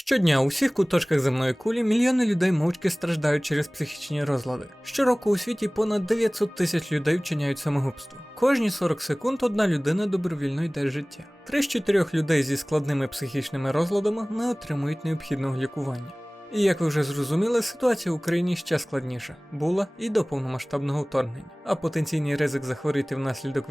Щодня у всіх куточках земної кулі мільйони людей мовчки страждають через психічні розлади. Щороку у світі понад 900 тисяч людей вчиняють самогубство. Кожні 40 секунд одна людина добровільно йде з життя. Три з чотирьох людей зі складними психічними розладами не отримують необхідного лікування. І як ви вже зрозуміли, ситуація в Україні ще складніша була і до повномасштабного вторгнення. А потенційний ризик захворіти внаслідок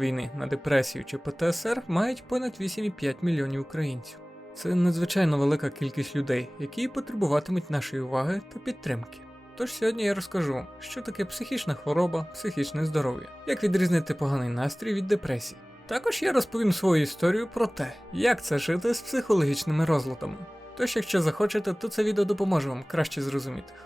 війни на депресію чи ПТСР мають понад 8,5 мільйонів українців. Це надзвичайно велика кількість людей, які потребуватимуть нашої уваги та підтримки. Тож сьогодні я розкажу що таке психічна хвороба, психічне здоров'я, як відрізнити поганий настрій від депресії. Також я розповім свою історію про те, як це жити з психологічними розладами. Тож, якщо захочете, то це відео допоможе вам краще зрозуміти,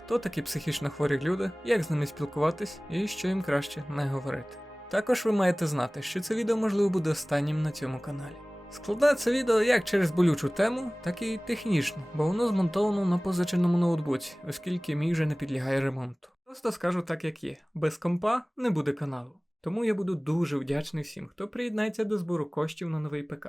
хто такі психічно хворі люди, як з ними спілкуватись і що їм краще не говорити. Також ви маєте знати, що це відео можливо буде останнім на цьому каналі. Складає це відео як через болючу тему, так і технічно, бо воно змонтовано на позиченому ноутбуці, оскільки мій вже не підлягає ремонту. Просто скажу так, як є: без компа не буде каналу. Тому я буду дуже вдячний всім, хто приєднається до збору коштів на новий ПК.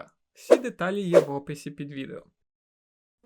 Всі деталі є в описі під відео.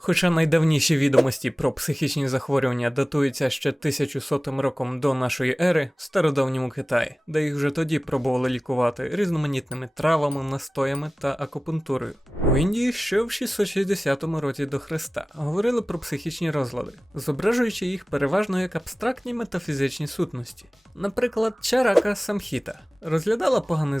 Хоча найдавніші відомості про психічні захворювання датуються ще 1100 роком до нашої ери в стародавньому Китаї, де їх вже тоді пробували лікувати різноманітними травами, настоями та акупунктурою. У Індії ще в 660 році до Христа говорили про психічні розлади, зображуючи їх переважно як абстрактні метафізичні сутності. Наприклад, чарака самхіта розглядала погане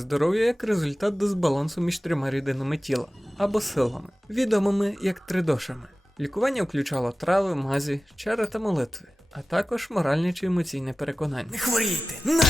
здоров'я як результат дисбалансу між трьома рідинами тіла або силами, відомими як тридошами. Лікування включало трави, мазі, чари та молитви, а також моральне чи емоційне переконання. Не хворійте! На!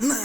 На!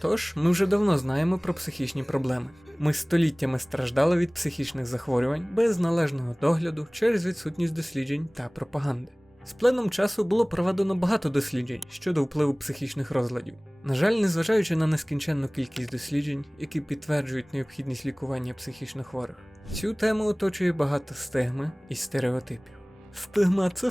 Тож ми вже давно знаємо про психічні проблеми. Ми століттями страждали від психічних захворювань без належного догляду через відсутність досліджень та пропаганди. З плином часу було проведено багато досліджень щодо впливу психічних розладів. На жаль, незважаючи на нескінченну кількість досліджень, які підтверджують необхідність лікування психічно хворих, цю тему оточує багато стигми і стереотипів. Стигма це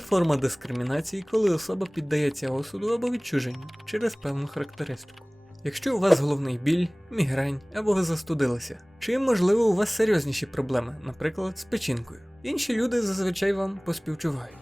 форма дискримінації, коли особа піддається осуду або відчуженню через певну характеристику. Якщо у вас головний біль, мігрень або ви застудилися, чи можливо у вас серйозніші проблеми, наприклад, з печінкою. Інші люди зазвичай вам поспівчувають.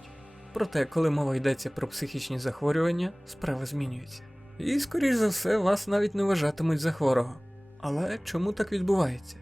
Проте, коли мова йдеться про психічні захворювання, справа змінюється. І, скоріш за все, вас навіть не вважатимуть за хворого. Але чому так відбувається?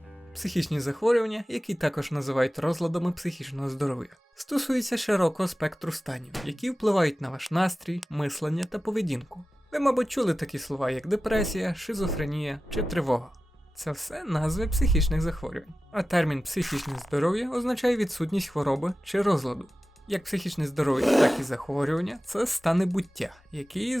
Психічні захворювання, які також називають розладами психічного здоров'я, стосуються широкого спектру станів, які впливають на ваш настрій, мислення та поведінку. Ви, мабуть, чули такі слова, як депресія, шизофренія чи тривога. Це все назви психічних захворювань. А термін психічне здоров'я означає відсутність хвороби чи розладу. Як психічне здоров'я, так і захворювання це стани буття, які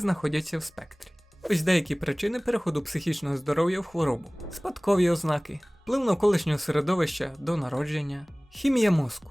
знаходяться в спектрі. Ось деякі причини переходу психічного здоров'я в хворобу, спадкові ознаки, вплив навколишнього середовища до народження, хімія мозку.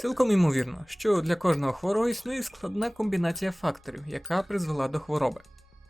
Цілком ймовірно, що для кожного хворого існує складна комбінація факторів, яка призвела до хвороби.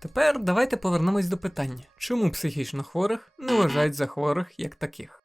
Тепер давайте повернемось до питання, чому психічно хворих не вважають за хворих як таких.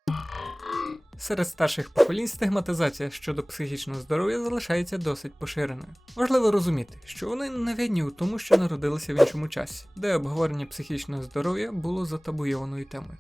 Серед старших поколінь стигматизація щодо психічного здоров'я залишається досить поширеною. Важливо розуміти, що вони не винні у тому, що народилися в іншому часі, де обговорення психічного здоров'я було затабуйованою темою.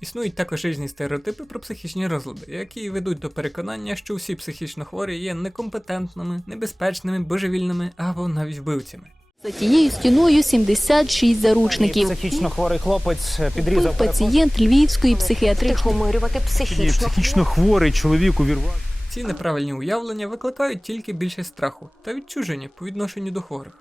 Існують також різні стереотипи про психічні розлади, які ведуть до переконання, що всі психічно хворі є некомпетентними, небезпечними, божевільними або навіть вбивцями. За тією стіною 76 заручників. Психічно хворий хлопець підрізав пацієнт Львівської психіатричної перепонки. психічно. Психічно хворий чоловік увірвав. Ці неправильні уявлення викликають тільки більше страху та відчуження по відношенню до хворих.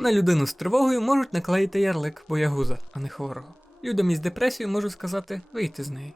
На людину з тривогою можуть наклеїти ярлик боягуза, а не хворого. Людям із депресією можуть сказати вийти з неї.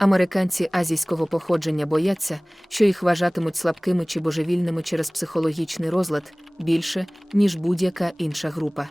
Американці азійського походження бояться, що їх вважатимуть слабкими чи божевільними через психологічний розлад більше, ніж будь-яка інша група.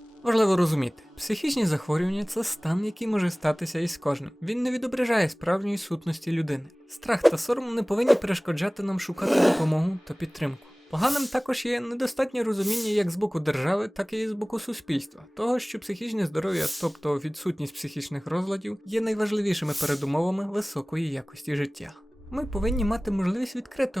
Важливо розуміти, психічні захворювання це стан, який може статися із кожним. Він не відображає справжньої сутності людини. Страх та сором не повинні перешкоджати нам шукати допомогу та підтримку. Поганим також є недостатнє розуміння як з боку держави, так і з боку суспільства, того, що психічне здоров'я, тобто відсутність психічних розладів, є найважливішими передумовами високої якості життя. Ми повинні мати можливість відкрито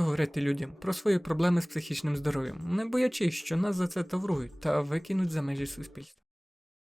говорити людям про свої проблеми з психічним здоров'ям, не боячись, що нас за це таврують та викинуть за межі суспільства.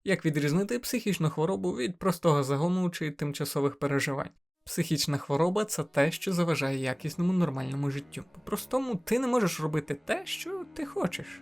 Як відрізнити психічну хворобу від простого загону чи тимчасових переживань? Психічна хвороба це те, що заважає якісному нормальному життю. По-простому, ти не можеш робити те, що ти хочеш.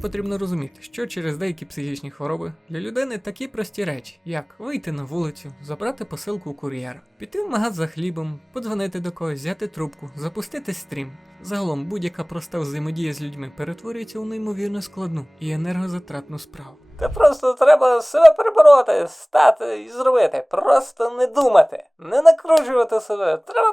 Потрібно розуміти, що через деякі психічні хвороби для людини такі прості речі, як вийти на вулицю, забрати посилку у кур'єра, піти в магаз за хлібом, подзвонити до когось, взяти трубку, запустити стрім. Загалом будь-яка проста взаємодія з людьми перетворюється у неймовірно складну і енергозатратну справу. Та просто треба себе перебороти, стати і зробити. Просто не думати, не накручувати себе. Треба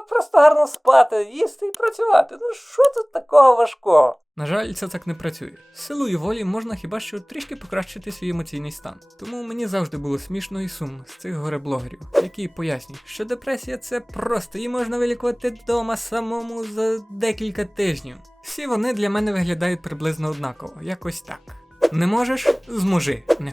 просто гарно спати, їсти і працювати. Ну що тут такого важкого? На жаль, це так не працює. Силою волі можна хіба що трішки покращити свій емоційний стан. Тому мені завжди було смішно і сумно з цих горе-блогерів, які пояснюють, що депресія це просто її можна вилікувати вдома самому за декілька тижнів. Всі вони для мене виглядають приблизно однаково, якось так. Не можеш зможи, не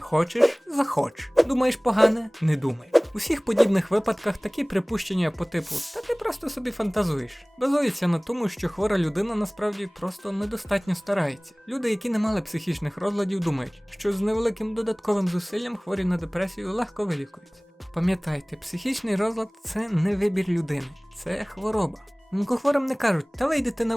хочеш захоч. Думаєш погане, не думай. У всіх подібних випадках такі припущення по типу та ти просто собі фантазуєш, базуються на тому, що хвора людина насправді просто недостатньо старається. Люди, які не мали психічних розладів, думають, що з невеликим додатковим зусиллям хворі на депресію легко вилікуються. Пам'ятайте, психічний розлад це не вибір людини, це хвороба. Онкохворим не кажуть, та вийдете на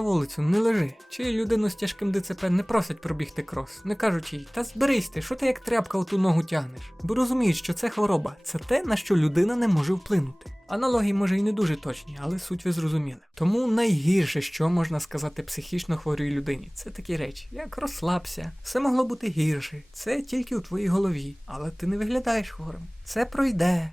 вулицю, не лежи. Чи людину з тяжким ДЦП не просять пробігти крос, не кажуть їй, та зберись ти, що ти як тряпка у ту ногу тягнеш. Бо розуміють, що це хвороба, це те, на що людина не може вплинути. Аналогії може і не дуже точні, але суть ви зрозуміли. Тому найгірше, що можна сказати психічно хворій людині, це такі речі, як розслабся, все могло бути гірше, це тільки у твоїй голові, але ти не виглядаєш хворим. Це пройде.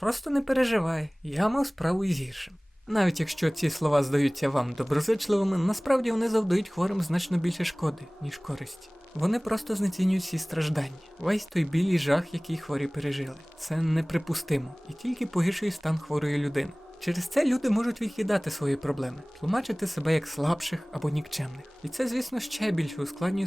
Просто не переживай, я мав справу із гіршим. Навіть якщо ці слова здаються вам доброзичливими, насправді вони завдають хворим значно більше шкоди, ніж користі. Вони просто знецінюють всі страждання, весь той біль і жах, який хворі пережили. Це неприпустимо і тільки погіршує стан хворої людини. Через це люди можуть відкидати свої проблеми, тлумачити себе як слабших або нікчемних. І це, звісно, ще більше ускладнює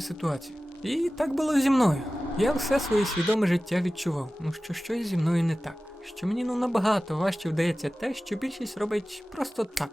ситуацію. І так було зі мною. Я все своє свідоме життя відчував, ну що щось зі мною не так, що мені ну набагато важче вдається те, що більшість робить просто так.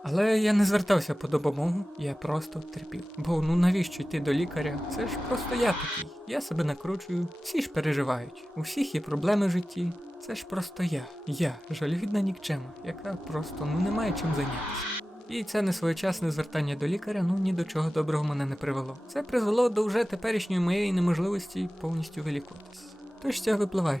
Але я не звертався по допомогу, я просто терпів. Бо ну навіщо йти до лікаря? Це ж просто я такий. Я себе накручую, всі ж переживають. У всіх є проблеми в житті. Це ж просто я. Я, жалюгідна нікчема, яка просто ну не має чим зайнятися. І це несвоєчасне звертання до лікаря ну ні до чого доброго мене не привело. Це призвело до вже теперішньої моєї неможливості повністю вилікуватись. Тож з цього випливає,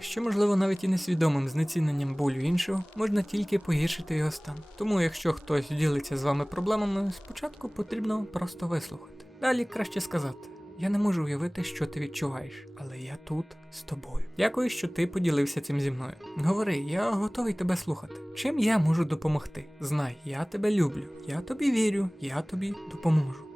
що можливо навіть і несвідомим знеціненням болю іншого можна тільки погіршити його стан. Тому якщо хтось ділиться з вами проблемами, спочатку потрібно просто вислухати. Далі краще сказати. Я не можу уявити, що ти відчуваєш, але я тут з тобою. Дякую, що ти поділився цим зі мною. Говори, я готовий тебе слухати. Чим я можу допомогти? Знай, я тебе люблю, я тобі вірю, я тобі допоможу.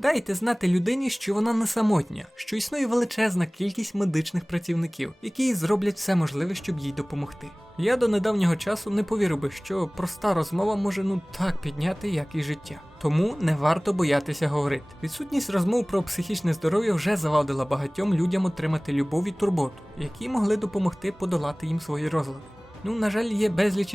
Дайте знати людині, що вона не самотня, що існує величезна кількість медичних працівників, які зроблять все можливе, щоб їй допомогти. Я до недавнього часу не повірив би, що проста розмова може ну так підняти якість життя. Тому не варто боятися говорити. Відсутність розмов про психічне здоров'я вже завадила багатьом людям отримати любов і турботу, які могли допомогти подолати їм свої розлади. Ну, на жаль, є безліч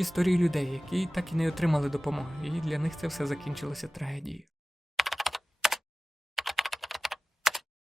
історій людей, які так і не отримали допомоги, і для них це все закінчилося трагедією.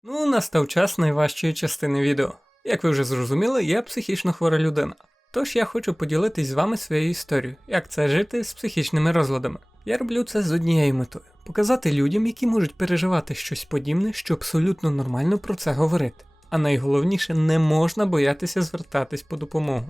Ну, настав час найважчої частини відео. Як ви вже зрозуміли, я психічно хвора людина. Тож я хочу поділитись з вами своєю історією, як це жити з психічними розладами. Я роблю це з однією метою показати людям, які можуть переживати щось подібне, що абсолютно нормально про це говорити. А найголовніше, не можна боятися звертатись по допомогу.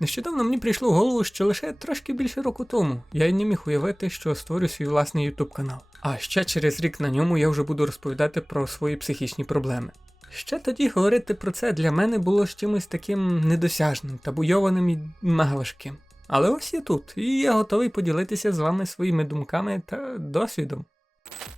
Нещодавно мені прийшло в голову, що лише трошки більше року тому я й не міг уявити, що створю свій власний YouTube канал. А ще через рік на ньому я вже буду розповідати про свої психічні проблеми. Ще тоді говорити про це для мене було ж чимось таким недосяжним, табуйованим і мегаважким. Але ось я тут, і я готовий поділитися з вами своїми думками та досвідом.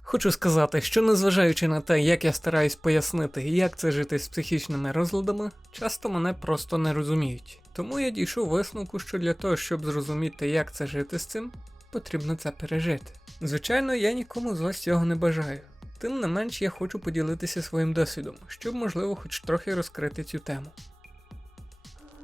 Хочу сказати, що незважаючи на те, як я стараюсь пояснити, як це жити з психічними розладами, часто мене просто не розуміють. Тому я дійшов висновку, що для того, щоб зрозуміти, як це жити з цим, потрібно це пережити. Звичайно, я нікому з вас цього не бажаю. Тим не менш, я хочу поділитися своїм досвідом, щоб, можливо, хоч трохи розкрити цю тему.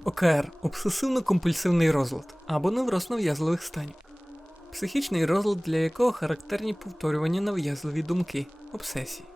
ОКР обсесивно-компульсивний розлад або невроз нав'язливих станів. Психічний розлад, для якого характерні повторювання нав'язливі думки, обсесії,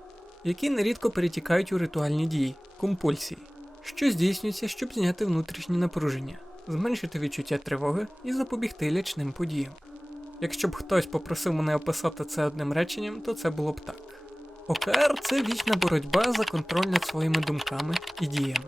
які нерідко перетікають у ритуальні дії, компульсії, що здійснюються, щоб зняти внутрішнє напруження, зменшити відчуття тривоги і запобігти лячним подіям. Якщо б хтось попросив мене описати це одним реченням, то це було б так. ОКР це вічна боротьба за контроль над своїми думками і діями.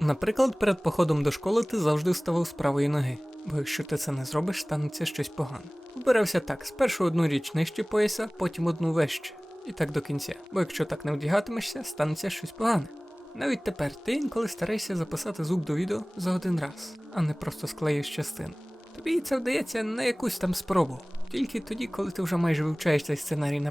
Наприклад, перед походом до школи ти завжди вставав з правої ноги, бо якщо ти це не зробиш, станеться щось погане. Вбирався так: спершу одну річ нижче пояса, потім одну вище. І так до кінця. Бо якщо так не вдягатимешся, станеться щось погане. Навіть тепер ти інколи стараєшся записати звук до відео за один раз, а не просто склеїш частину. Тобі це вдається на якусь там спробу, тільки тоді, коли ти вже майже вивчаєш цей сценарій на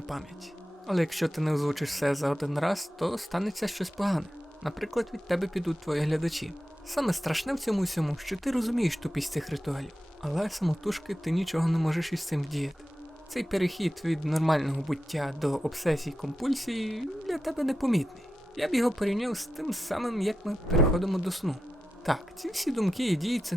пам'ять. Але якщо ти не озвучиш все за один раз, то станеться щось погане. Наприклад, від тебе підуть твої глядачі. Саме страшне в цьому всьому, що ти розумієш тупість цих ритуалів, але самотужки ти нічого не можеш із цим вдіяти. Цей перехід від нормального буття до обсесій компульсії для тебе непомітний. Я б його порівняв з тим самим, як ми переходимо до сну. Так, ці всі думки і дії це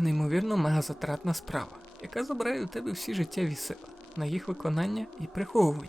неймовірно мегазатратна справа, яка забирає у тебе всі життєві сили на їх виконання і приховування.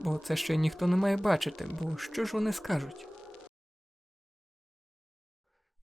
Бо це ще ніхто не має бачити, бо що ж вони скажуть?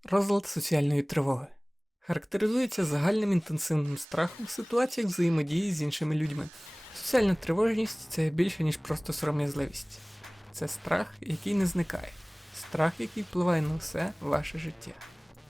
Розлад соціальної тривоги характеризується загальним інтенсивним страхом в ситуаціях взаємодії з іншими людьми. Соціальна тривожність це більше, ніж просто сором'язливість. Це страх, який не зникає, страх, який впливає на все ваше життя.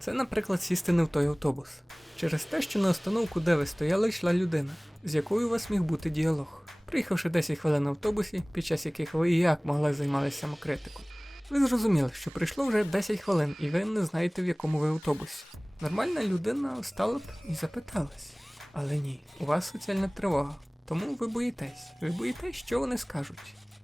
Це, наприклад, сісти не в той автобус. Через те, що на остановку, де ви стояли, йшла людина, з якою у вас міг бути діалог. Приїхавши 10 хвилин на автобусі, під час яких ви і як могли займатися самокритикою. Ви зрозуміли, що прийшло вже 10 хвилин, і ви не знаєте, в якому ви автобусі. Нормальна людина встала б і запиталась. Але ні, у вас соціальна тривога. Тому ви боїтесь. Ви боїтесь, що вони скажуть.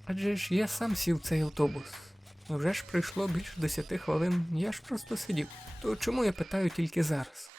Адже ж я сам сів цей автобус. Ну Вже ж пройшло більше 10 хвилин, я ж просто сидів. То чому я питаю тільки зараз?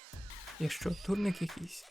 Я що, турник якийсь?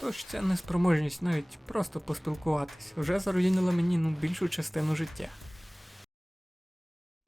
Тож ця неспроможність навіть просто поспілкуватись вже заруїнила мені ну більшу частину життя.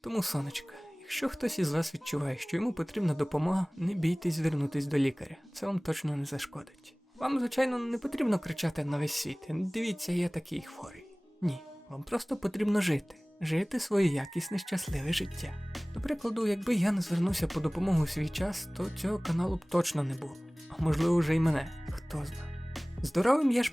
Тому, сонечка, якщо хтось із вас відчуває, що йому потрібна допомога, не бійтесь звернутись до лікаря, це вам точно не зашкодить. Вам, звичайно, не потрібно кричати на весь світ. Дивіться, я такий хворий. Ні, вам просто потрібно жити, жити своє якісне щасливе життя. До прикладу, якби я не звернувся по допомогу в свій час, то цього каналу б точно не було. А можливо, вже й мене, хто знає. Здоровим я ж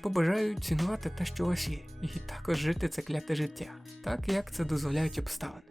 побажаю цінувати те, що у вас є, і також жити це кляте життя, так як це дозволяють обставини.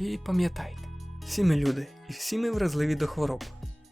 І пам'ятайте, всі ми люди, і всі ми вразливі до хвороб.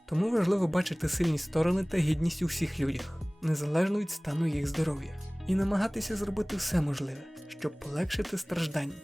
Тому важливо бачити сильні сторони та гідність у всіх людях, незалежно від стану їх здоров'я, і намагатися зробити все можливе, щоб полегшити страждання,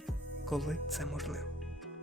коли це можливо.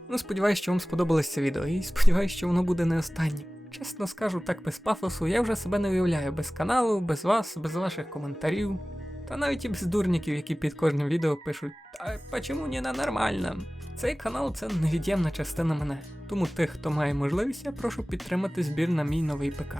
Ну, сподіваюсь, що вам сподобалось це відео, і сподіваюсь, що воно буде не останнім. Чесно скажу так без пафосу, я вже себе не уявляю без каналу, без вас, без ваших коментарів. Та навіть і без дурників, які під кожним відео пишуть Та почему не на нормальном? Цей канал це невід'ємна частина мене. Тому тих, хто має можливість, я прошу підтримати збір на мій новий ПК.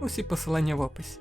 Усі посилання в описі.